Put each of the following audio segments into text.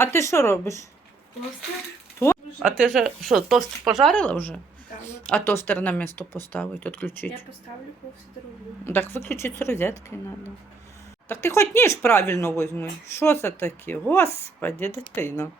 А ти що робиш? Просто. То? А ти же що, тост пожарила вже? Вот. А тостер на місто поставить, Я поставлю, коли все дороблю. Так виключить з розетки треба. Так ти хоч ніж правильно візьми. Що це таке? Господи, дитина.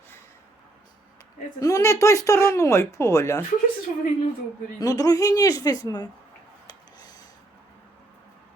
Ну не той стороною, Поля. Ну другий ніж візьми.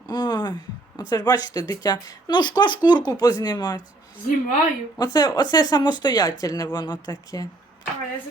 Ой, оце ж бачите, дитя. Ну, шко шкурку познімати. Знімаю. Оце, оце самостоятельне воно таке. А, я за...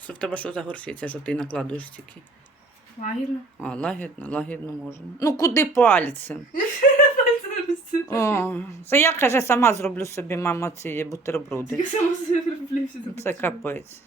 Це в тебе що за горщиця, що ти накладуєш тільки? Лагідно. А, лагідно, лагідно можна. Ну куди пальцем? О, це я, каже, сама зроблю собі, мама, ці бутерброди. Я сама себе роблю всі Це капець.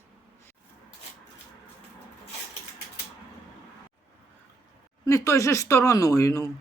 Не той же ж стороною, ну.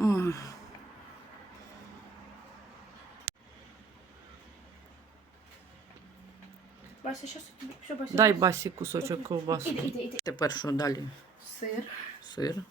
Ой. Бася, щас. Що, Бася? Дай басі кусочок ковбаси. Іди, іди, іди. Тепер що далі? Сир. Сир.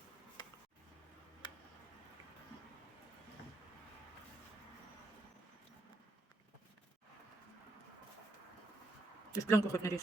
Ти ж пленку хоч наріж.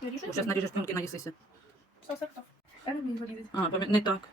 Наріжу? Зараз наріжеш пленки, наїсися. Все, все, готов. Я не вмію вирізати. А, пам'ят- не так.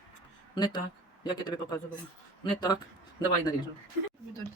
Не так. Як я тобі показувала. Не так. Давай наріжу. Помідор.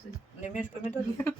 Не вмієш помідорів?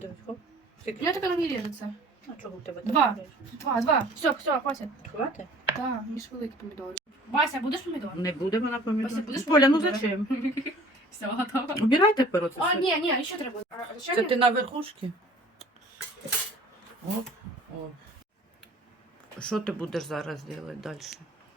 Дивись, хоп. У таке не режеться. А чого у тебе Два. Два, два. Все, все, хватит. Хватить? Так, між великі помідори. Бася, будеш помідор? Не буде вона помідор. Вася, будеш Поля, ну помідори? зачем? Все, готово. Убирай тепер оце. А, все. ні, ні, ще треба. А, ще Це ні? ти на верхушці? Оп, оп. Що ти будеш зараз робити далі?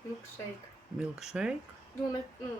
Мілкшейк. Мілкшейк? Ну, ну,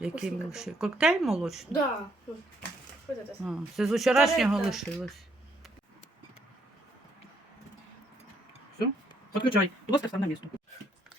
Який Вкусненько. мілкшейк? Коктейль молочний? да. Ну, Ось це. А, це з вчорашнього лишилось. Все? Подключай. Просто став на місто.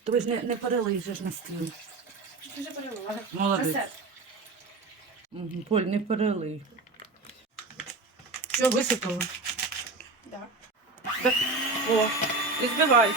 То ви ж не, не перелижеш на стіл. Ти вже перелила. Молодець. Угу. Поль, не перелий. Що, висипала? Да. О, і збивай.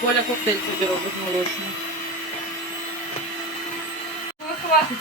Коля коктейль тобі робить молочний. Коли хватить.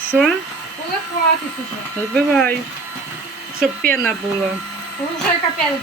Що? Коли хватить уже. Збивай. Щоб пена була. Коли вже яка п'яна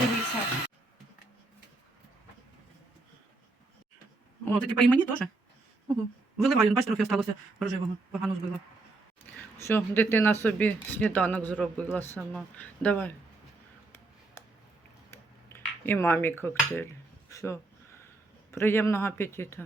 О, це типа і мені теж? Угу. Виливай, він, бач, трохи осталося рожевого. Погано збила. Все, дитина собі сніданок зробила сама. Давай. І мамі коктейль. Все. Приємного апетиту.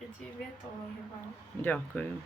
І тебе теж. Дякую.